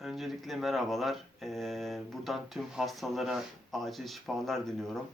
Öncelikle merhabalar. Ee, buradan tüm hastalara acil şifalar diliyorum.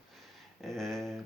Ee,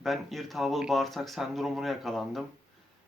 ben irtihablı bağırsak sendromuna yakalandım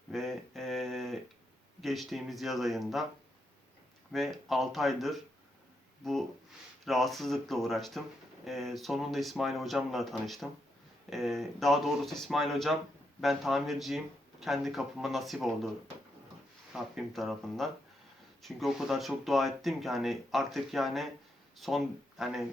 ve ee, geçtiğimiz yaz ayında ve 6 aydır bu rahatsızlıkla uğraştım. Ee, sonunda İsmail hocamla tanıştım. Ee, daha doğrusu İsmail hocam ben tamirciyim. Kendi kapıma nasip oldu Rabbim tarafından. Çünkü o kadar çok dua ettim ki hani artık yani son hani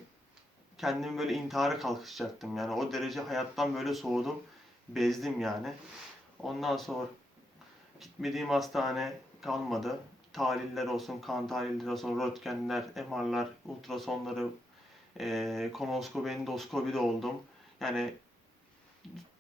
kendimi böyle intihara kalkışacaktım yani o derece hayattan böyle soğudum, bezdim yani. Ondan sonra gitmediğim hastane kalmadı. Tahliller olsun, kan tahlilleri olsun, röntgenler, MR'lar, ultrasonları, eee kolonoskopi, endoskopi de oldum. Yani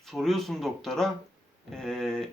soruyorsun doktora, eee,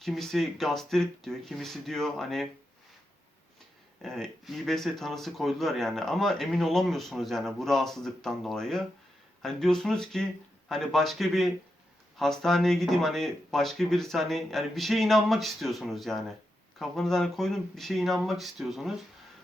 kimisi gastrit diyor, kimisi diyor hani e, İBS tanısı koydular yani ama emin olamıyorsunuz yani bu rahatsızlıktan dolayı. Hani diyorsunuz ki hani başka bir hastaneye gideyim hani başka birisi hani yani bir şeye inanmak istiyorsunuz yani. Kafanıza hani koydun bir şeye inanmak istiyorsunuz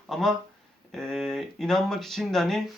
ama e, inanmak için de hani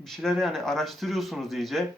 bir şeyler yani araştırıyorsunuz iyice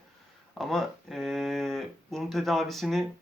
ama e, bunun tedavisini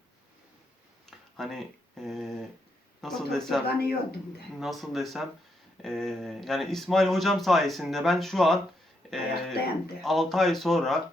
hani e, nasıl desem de. nasıl desem eee, yani İsmail hocam sayesinde ben şu an de. 6 ay sonra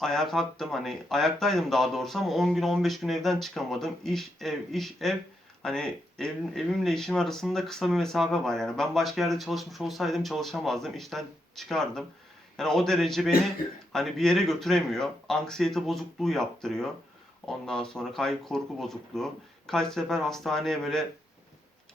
ayağa kalktım hani ayaktaydım daha doğrusu ama 10 gün 15 gün evden çıkamadım. İş ev iş ev hani ev, evimle işim arasında kısa bir mesafe var yani ben başka yerde çalışmış olsaydım çalışamazdım işten çıkardım. Yani o derece beni hani bir yere götüremiyor. Anksiyete bozukluğu yaptırıyor. Ondan sonra kaygı korku bozukluğu. Kaç sefer hastaneye böyle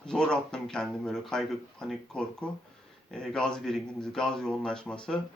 zor attım kendim böyle kaygı, panik, korku. E, gaz birikintisi, gaz yoğunlaşması.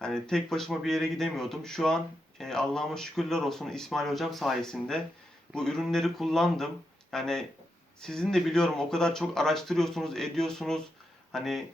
Yani tek başıma bir yere gidemiyordum. Şu an e, Allah'ıma şükürler olsun İsmail hocam sayesinde bu ürünleri kullandım. Yani sizin de biliyorum o kadar çok araştırıyorsunuz, ediyorsunuz. Hani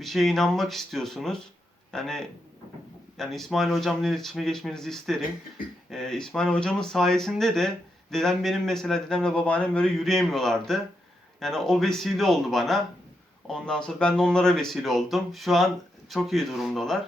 bir şeye inanmak istiyorsunuz. Yani yani İsmail hocamla iletişime geçmenizi isterim. E, İsmail hocamın sayesinde de dedem benim mesela dedemle babaannem böyle yürüyemiyorlardı. Yani o vesile oldu bana. Ondan sonra ben de onlara vesile oldum. Şu an çok iyi durumdalar.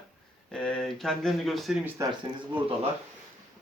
Ee, kendilerini göstereyim isterseniz buradalar.